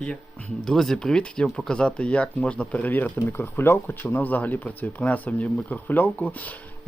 Є. Друзі, привіт! Хотів показати, як можна перевірити мікрохвильовку, чи вона взагалі працює. Принесла мені мікрохвильовку.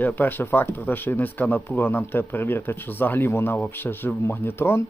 Е, Перший фактор, те, що є низька напруга, нам треба перевірити, чи взагалі вона взагалі жив магнітрон.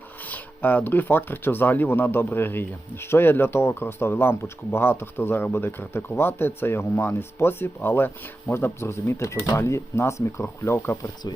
А другий фактор, чи взагалі вона добре гріє. Що я для того використовую? Лампочку багато хто зараз буде критикувати, це є гуманний спосіб, але можна б зрозуміти, чи взагалі в нас мікрохвильовка працює.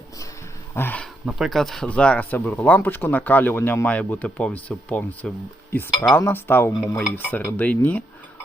Наприклад, зараз я беру лампочку, накалювання має бути повністю повністю і справна. Ставимо ми її всередині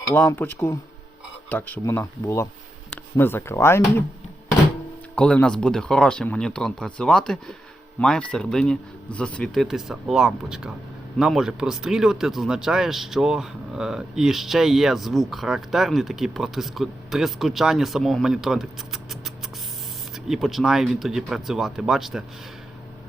лампочку, так, щоб вона була. Ми закриваємо її. Коли в нас буде хороший магнітрон працювати, має всередині засвітитися лампочка. Вона може прострілювати, це означає, що е, і ще є звук характерний, такий про самого магнітрону. так І починає він тоді працювати. Бачите?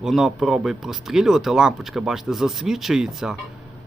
Воно пробує прострілювати, лампочка, бачите, засвічується,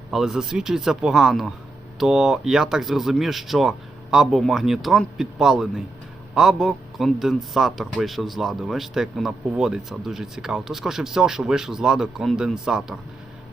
але засвічується погано. То я так зрозумів, що або магнітрон підпалений, або конденсатор вийшов з ладу. Бачите, як вона поводиться, дуже цікаво. То скоріше всього, що вийшов з ладу конденсатор.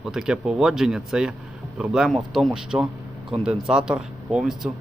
Отаке поводження це є проблема в тому, що конденсатор повністю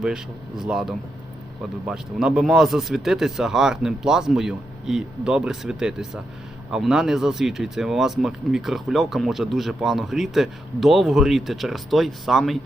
вийшов з ладу. От ви бачите, вона би мала засвітитися гарним плазмою і добре світитися. А вона не засвічується. І у вас мікрохвильовка може дуже погано гріти, довго гріти через той самий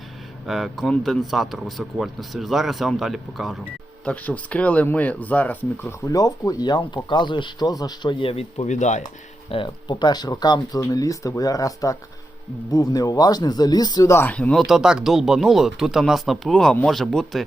е, конденсатор високовольтності. Зараз я вам далі покажу. Так що вскрили ми зараз мікрохвильовку, і я вам показую, що за що є відповідає. Е, По-перше, руками туди не лізти, бо я раз так був неуважний, заліз сюди, воно то так долбануло. Тут у нас напруга може бути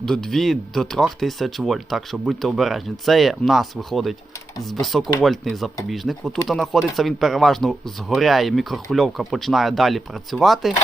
до 2 до 3 тисяч вольт. Так що будьте обережні. Це є, в нас виходить з високовольтний запобіжник. Отут знаходиться, він переважно згоряє, мікрохвильовка починає далі працювати.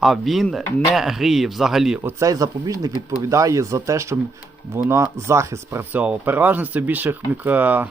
А він не гріє взагалі. Оцей запобіжник відповідає за те, що вона захист спрацьовував. Переважно в більших мікро...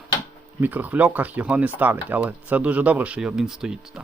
мікрохвильовках його не ставлять, але це дуже добре, що він стоїть туди.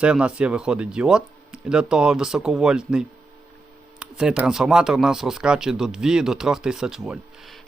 Це в нас є виходить діод для того високовольтний. Цей трансформатор у нас розкачує до 2 до 3 тисяч вольт.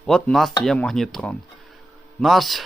От у нас є магнітрон. Наш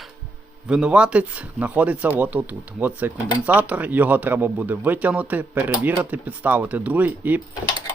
винуватець знаходиться от отут. От цей конденсатор, його треба буде витягнути, перевірити, підставити другий і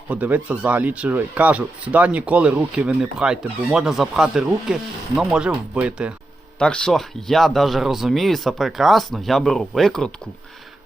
подивитися взагалі чи живий. Кажу, сюди ніколи руки ви не пхайте, бо можна запхати руки, воно може вбити. Так що я навіть розуміюся прекрасно, я беру викрутку,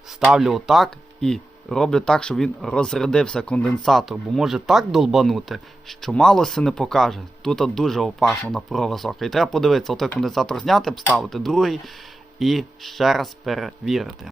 ставлю отак і роблю так, щоб він розрядився конденсатор, бо може так долбанути, що мало се не покаже. Тут дуже опасно напруга висока. І треба подивитися, отой конденсатор зняти, поставити другий і ще раз перевірити.